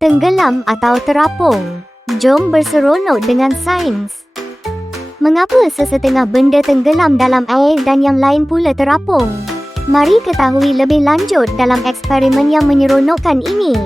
Tenggelam atau terapung. Jom berseronok dengan sains. Mengapa sesetengah benda tenggelam dalam air dan yang lain pula terapung? Mari ketahui lebih lanjut dalam eksperimen yang menyeronokkan ini.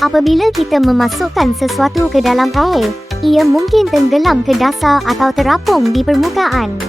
Apabila kita memasukkan sesuatu ke dalam air, ia mungkin tenggelam ke dasar atau terapung di permukaan.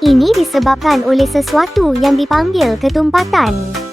Ini disebabkan oleh sesuatu yang dipanggil ketumpatan.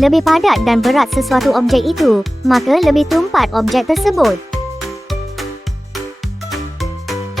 Lebih padat dan berat sesuatu objek itu, maka lebih tumpat objek tersebut.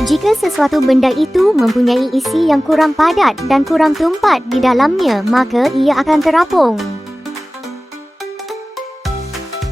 Jika sesuatu benda itu mempunyai isi yang kurang padat dan kurang tumpat di dalamnya, maka ia akan terapung.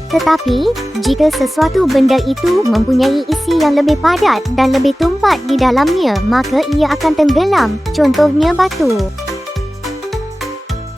Tetapi, jika sesuatu benda itu mempunyai isi yang lebih padat dan lebih tumpat di dalamnya, maka ia akan tenggelam, contohnya batu.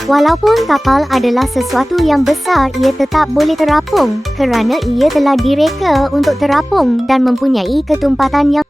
Walaupun kapal adalah sesuatu yang besar, ia tetap boleh terapung kerana ia telah direka untuk terapung dan mempunyai ketumpatan yang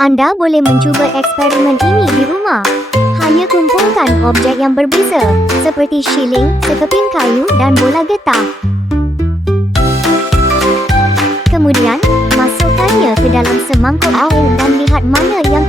anda boleh mencuba eksperimen ini di rumah. Hanya kumpulkan objek yang berbeza, seperti shilling, sekeping kayu dan bola getah. Kemudian, masukkannya ke dalam semangkuk air dan lihat mana yang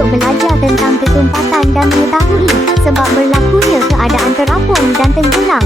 untuk belajar tentang ketumpatan dan mengetahui sebab berlakunya keadaan terapung dan tenggelam.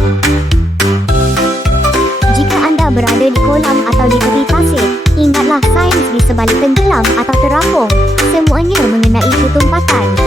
Jika anda berada di kolam atau di tepi pasir, ingatlah sains di sebalik tenggelam atau terapung. Semuanya mengenai ketumpatan.